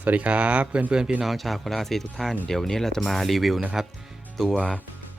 สวัสดีครับเพื่อนเพื่อนๆพี่น้องชาวโคราชซีทุกท่านเดี๋ยววันนี้เราจะมารีวิวนะครับ ตัว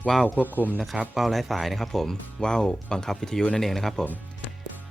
ว่าวควบคุมนะครับว่าวไร้สายนะครับผมว่าวบังคับวิทยุนั่นเองนะครับผม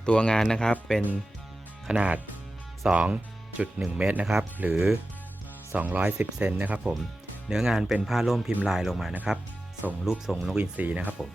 ตัวงานนะครับเป็นขนาด 2.1 เมตรนะครับ หรือ 210 เซนนะครับผมเนื้องานเป็นผ้าร่มพิมพ์ลายลงมานะครับส่งรูปทรงนกอินทรีนะครับผม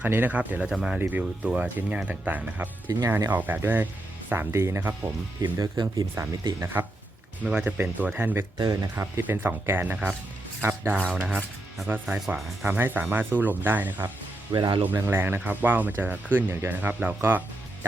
คราวนี้นะครับเดี๋ยวเราจะมารีวิวตัวชิ้นงานต่างๆนะครับ ชิ้นงานเนี่ยออกแบบด้วย 3D นะครับผมพิมพ์ด้วยเครื่องพิมพ์ 3 มิตินะครับ ไม่ว่าจะเป็นตัวแท่นเวกเตอร์นะครับที่เป็น 2 แกนนะครับอัพดาวนะครับ แล้วก็ซ้ายขวาทำให้สามารถสู้ลมได้นะครับ เวลาลมแรงๆนะครับว่าวมันจะขึ้นอย่างเดียวนะครับ เราก็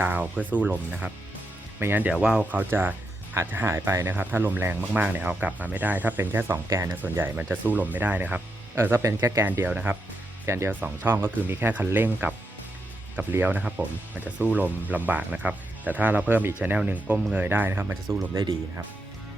ดาวเพื่อสู้ลมนะครับ ไม่งั้นเดี๋ยวว่าวเขาจะอาจจะหายไปนะครับ ถ้าลมแรงมากๆเนี่ยเอากลับมาไม่ได้ ถ้าเป็นแค่ 2 แกนเนยส่วนใหญ่มันจะสู้ลมไม่ได้นะครับ เออถ้าเป็นแค่แกนเดียวนะครับ แกนเดียว 2 ช่องก็คือมีแค่คันเร่งกับกับเลี้ยวนะครับ ผมมันจะสู้ลมลำบากนะครับ แต่ถ้าเราเพิ่มอีกชแนลหนึ่งก้มเงยได้นะครับ มันจะสู้ลมได้ดีนะครับ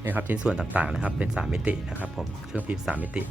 นี่ครับชิ้นส่วนต่างๆนะครับเป็น 3 มิตินะครับผมเครื่องพิมพ์ 3 มิติ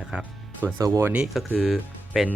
นะครับส่วนเซอร์โวนี้ก็คือเป็น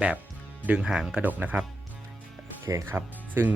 แบบดึงหางกระดกนะครับโอเคครับซึ่ง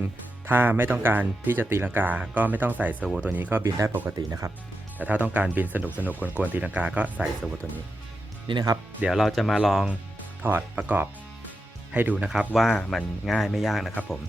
ถ้าไม่ต้องการที่จะตีลังกา ก็ไม่ต้องใส่เซอร์โวตัวนี้ก็บินได้ปกตินะครับแต่ถ้าต้องการบินสนุกสนุกกวนๆตีลังกาก็ใส่เซอร์โวตัวนี้นี่นะครับ เดี๋ยวเราจะมาลองถอดประกอบให้ดูนะครับว่ามันง่ายไม่ยากนะครับผม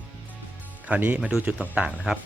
คราวนี้มาดูจุดต่างๆนะครับ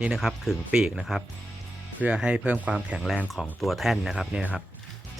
นี่นะครับขึงปีกนะครับ พื่อให้เพิ่มความแข็งแรงของตัวแท่นนะครับนี่นะครับ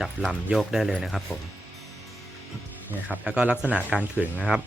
จับลำโยกได้เลยนะครับผมนี่นะครับแล้วก็ลักษณะการขึงนะครับ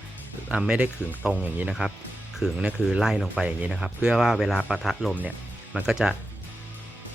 ไม่ได้ขึงตรงอย่างนี้นะครับขึงนี่คือไล่ลงไปอย่างนี้นะครับ เพื่อว่าเวลาปะทะลมเนี่ยมันก็จะ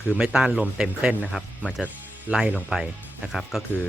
คือไม่ต้านลมเต็มเส้นนะครับ มันจะไล่ลงไปนะครับ ก็คือ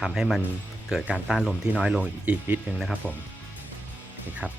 ทำให้มันเกิดการต้านลมที่น้อยลงอีกนิดนึงนะครับผมนี่ครับ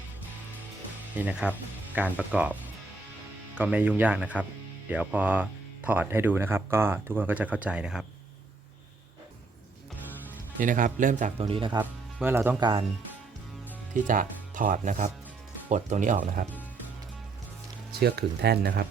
นี่นะครับ การประกอบก็ไม่ยุ่งยากนะครับ เดี๋ยวพอ ถอดให้ดูนะครับ ก็ทุกคนก็จะเข้าใจนะครับ นี่นะครับเริ่มจากตรงนี้นะครับ เมื่อเราต้องการที่จะถอดนะครับปลดตรงนี้ออกนะครับ เชือกขึงแท่นนะครับ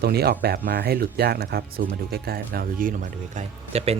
ตรงนี้ออกแบบมาให้หลุดยากนะครับซูมมาดูใกล้ๆ เราจะยื่นออกมาดูใกล้ๆจะเป็น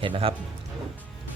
เห็นไหมครับ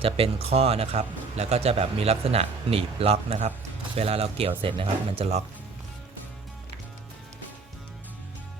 จะเป็นข้อนะครับ แล้วก็จะแบบมีลักษณะหนีบล็อกนะครับ เวลาเราเกี่ยวเสร็จนะครับ มันจะล็อก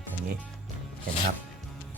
อย่างนี้เห็นไหมครับ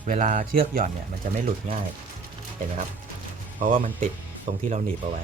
เวลาเชือกหย่อนเนี่ยมันจะไม่หลุดง่ายเห็นไหมครับ เพราะว่ามันติดตรงที่เราหนีบเอาไว้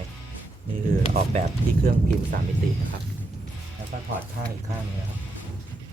นี่คือออกแบบที่เครื่องพิมพ์สามมิตินะครับ แล้วก็ถอดข้างอีกข้างนึงนะครับ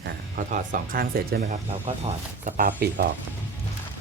อพอถอดสองข้างเสร็จใช่ไหมครับ เราก็ถอดสปาปีกออก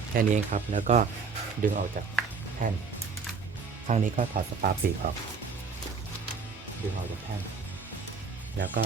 แค่นี้เองครับ แล้วก็ดึงออกจากแท่น ข้างนี้ก็ถอดสปาปีกออก ดึงออกจากแท่น แล้วก็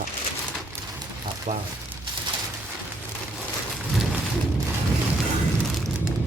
พับว่าว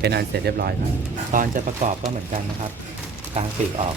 เป็นอันเสร็จเรียบร้อยครับ ตอนจะประกอบก็เหมือนกันนะครับกางปีกออก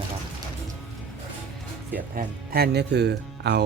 นะครับ เสียบแท่น แท่นนี่คือเอา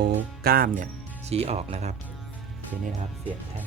ก้ามเนี่ยชี้ออกนะครับทีนี้นะครับเสียบแท่น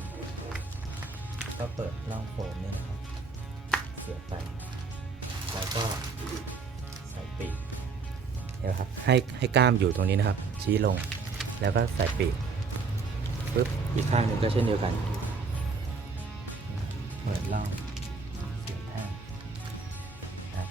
ก็เปิดร่องโฟมนี่นะครับ เสียบไป แล้วก็ใส่ปีกเนี่ยนะครับ ให้ให้ก้ามอยู่ตรงนี้นะครับ ชี้ลง แล้วก็ใส่ปีกปึ๊บอีกข้างหนึ่งก็เช่นเดียวกัน เปิดเล่องเสียบแท่งนะครับ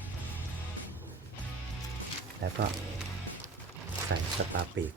แล้วก็ใส่สตาปีก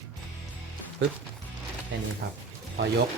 ปึ๊บแค่นี้ครับ พอยก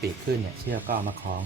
ปีกขึ้นเนี่ยเชือกก็เอามาคล้อง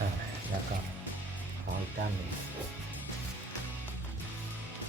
อ่าแล้วก็คล้องอีกด้านหนึ่ง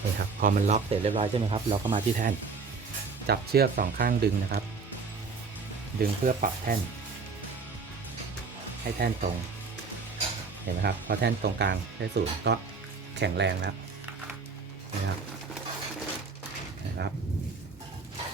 นี่ครับพอมันล็อกเสร็จเรียบร้อยใช่ไหมครับ เราก็มาที่แท่น จับเชือกสองข้างดึงนะครับ ดึงเพื่อปรับแท่น ให้แท่นตรง เห็นไหมครับ พอแท่นตรงกลางได้ศูนย์ก็แข็งแรงแล้วนะครับนะครับ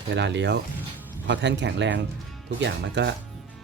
เวลาเลี้ยว พอแท่นแข็งแรงทุกอย่างมันก็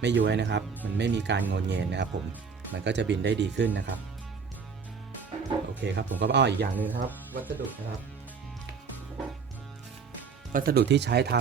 ไม่ย้วยนะครับ มันไม่มีการโงนเงนนะครับผม มันก็จะบินได้ดีขึ้นนะครับ โอเคครับ ผมก็อ้ออีกอย่างหนึ่งครับ วัสดุนะครับ วัสดุที่ใช้ท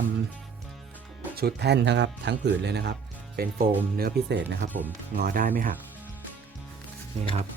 ำชุดแท่นนะครับ ทั้งผืนเลยนะครับ เป็นโฟมเนื้อพิเศษนะครับ ผมงอได้ไม่หัก นี่นะครับ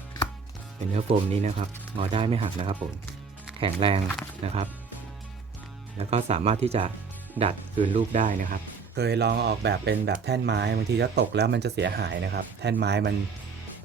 เป็นเนื้อโฟมนี้นะครับ งอได้ไม่หักนะครับ ผมแข็งแรงนะครับ แล้วก็สามารถที่จะดัดคืนรูปได้นะครับ เคยลองออกแบบเป็นแบบแท่นไม้บางทีถ้าตกแล้วมันจะเสียหายนะครับ แท่นไม้มัน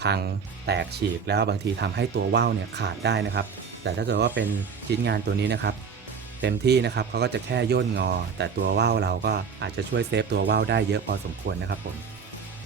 พังแตกฉีกแล้วบางทีทำให้ตัวว่าวเนี่ยขาดได้นะครับ แต่ถ้าเกิดว่าเป็นชิ้นงานตัวนี้นะครับ เต็มที่นะครับเขาก็จะแค่ย่นงอ แต่ตัวว่าวเราก็อาจจะช่วยเซฟตัวว่าวได้เยอะพอสมควรนะครับผม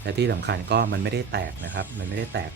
และที่สำคัญก็มันไม่ได้แตกนะครับ มันไม่ได้แตก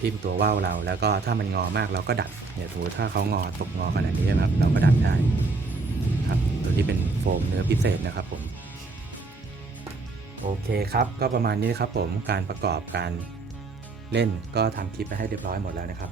ทิ่มตัวว่าวเรา แล้วก็ถ้ามันงอมากเราก็ดัดเนี่ยสมมติถ้าเขางอตกงอขนาดนี้ใช่ไหมครับ เราก็ดัดได้ครับตัวนี้เป็นโฟมเนื้อพิเศษนะครับผมโอเคครับ ก็ประมาณนี้ครับผมการประกอบการเล่นก็ทำคลิปไปให้เรียบร้อยหมดแล้วนะครับ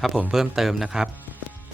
ครับผมเพิ่มเติมนะครับ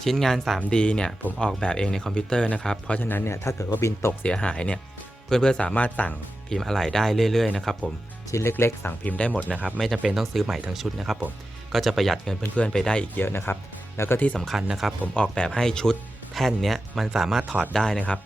ชิ้นงาน 3D เนี่ยผมออกแบบเองในคอมพิวเตอร์นะครับ เพราะฉะนั้นเนี่ยถ้าเกิดว่าบินตกเสียหายเนี่ยเพื่อนๆสามารถสั่งพิมพ์อะไหล่ได้เรื่อยๆนะครับผมชิ้นเล็กๆ สั่งพิมพ์ได้หมดนะครับไม่จำเป็นต้องซื้อใหม่ทั้งชุดนะครับผมก็จะประหยัดเงินเพื่อนๆไปได้อีกเยอะนะครับแล้วก็ที่สำคัญนะครับ ผมออกแบบให้ชุดแท่นเนี้ยมันสามารถถอดได้นะครับ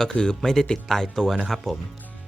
ก็คือไม่ได้ติดตายตัวนะครับผม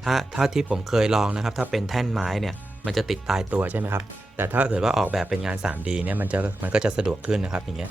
ถ้าถ้าที่ผมเคยลองนะครับ ถ้าเป็นแท่นไม้เนี่ยมันจะติดตายตัวใช่ไหมครับแต่ถ้าเกิดว่าออกแบบเป็นงาน 3D เนี่ยมันจะมันก็จะสะดวกขึ้นนะครับอย่างเงี้ย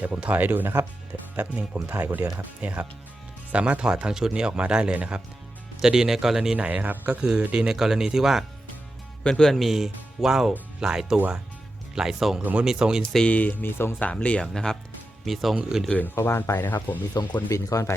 ดี๋ยวผมถอยให้ดูนะครับเดี๋ยวแป๊บหนึ่งผมถ่ายคนเดียวนะครับเนี่ยครับ สามารถถอดทั้งชุดนี้ออกมาได้เลยนะครับ จะดีในกรณีไหนนะครับ ก็คือดีในกรณีที่ว่า เพื่อนๆมีว่าวหลายตัว หลายทรง สมมุติมีทรงอินซีย์มีทรงสามเหลี่ยมนะครับ มีทรงอื่นๆก็ว่านไปนะครับ ผมมีทรงคนบินก็ว่านไป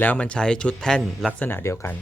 แล้วมันใช้ชุดแท่นลักษณะเดียวกัน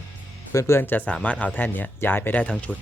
เพื่อนๆจะสามารถเอาแท่นนี้ย้ายไปได้ทั้งชุด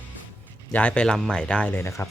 ย้ายไปลำใหม่ได้เลยนะครับ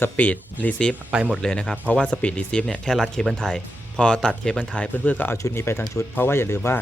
สปีดรีซีฟไปหมดเลยนะครับ เพราะว่าสปีดรีซีฟเนี่ยแค่รัดเคเบิลไทยพอตัดเคเบิลไทยเพื่อนๆก็เอาชุดนี้ไปทั้งชุด เพราะว่าอย่าลืมว่า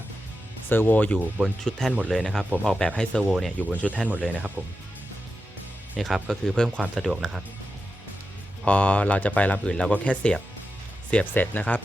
เซอร์โวอยู่บนชุดแท่นหมดเลยนะครับ ผมออกแบบให้เซอร์โวเนี่ยอยู่บนชุดแท่นหมดเลยนะครับผมนี่ครับก็คือเพิ่มความสะดวกนะครับ พอเราจะไปลำอื่นเราก็แค่เสียบเสียบเสร็จนะครับ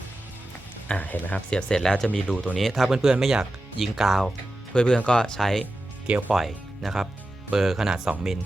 อ่าเห็นไหมครับเสียบเสร็จแล้วจะมีรูตรงนี้ ถ้าเพื่อนๆไม่อยากยิงกาว เพื่อนๆก็ใช้เกลียวปล่อยนะครับ เบอร์ขนาด 2 มิล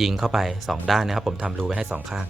ยิงเข้าไป 2 ด้านนะครับ ผมทำรูไว้ให้ 2 ข้าง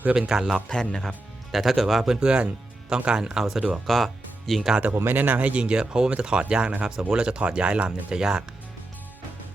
เพื่อเป็นการล็อกแท่นนะครับ แต่ถ้าเกิดว่าเพื่อนๆต้องการเอาสะดวกก็ยิงกาวแต่ผมไม่แนะนำให้ยิงเยอะเพราะว่ามันจะถอดยากนะครับ สมมุติเราจะถอดย้ายลำยมันจะยาก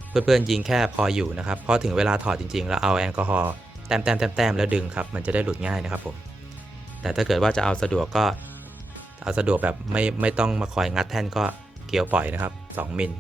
เพื่อนๆยิงแค่พออยู่นะครับพอถึงเวลาถอดจริงๆแล้วเอาแอลกอฮอล์แต้มแต้มแต้มแต้มแล้วดึงครับมันจะได้หลุดง่ายนะครับผมแต่ถ้าเกิดว่าจะเอาสะดวกก็เอาสะดวกแบบไม่ไม่ต้องมาคอยงัดแท่นก็เกลียวปล่อยนะครับ 2 มิล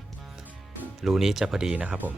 รูนี้จะพอดีนะครับผม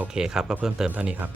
โอเคครับก็เพิ่มเติมเท่านี้ครับ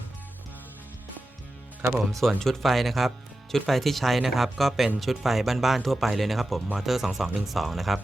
ครับผมส่วนชุดไฟนะครับ ชุดไฟที่ใช้นะครับ ก็เป็นชุดไฟบ้านๆทั่วไปเลยนะครับผมมอเตอร์ 2212 นะครับ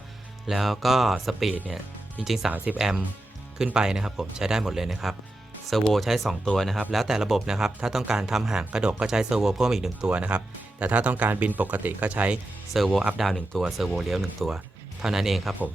แล้วก็สปีดเนี่ยจริง ๆ 30 แอมป์ขึ้นไปนะครับ ผมใช้ได้หมดเลยนะครับเซอร์โวใช้ 2 ตัวนะครับ แล้วแต่ระบบนะครับ ถ้าต้องการทำห่างกระดกก็ใช้เซอร์โวเพิ่มอีก 1 ตัวนะครับ แต่ถ้าต้องการบินปกติก็ใช้เซอร์โวอัพดาว1ตัวเซอร์โวเลี้ยว1 ตัว เท่านั้นเองครับผม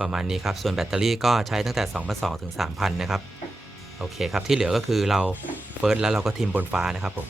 ประมาณนี้ครับ ส่วนแบตเตอรี่ก็ใช้ตั้งแต่ 2,200ถึง3,000 นะครับ โอเคครับ ที่เหลือก็คือเราเฟิร์สแล้วเราก็ทิมบนฟ้านะครับผม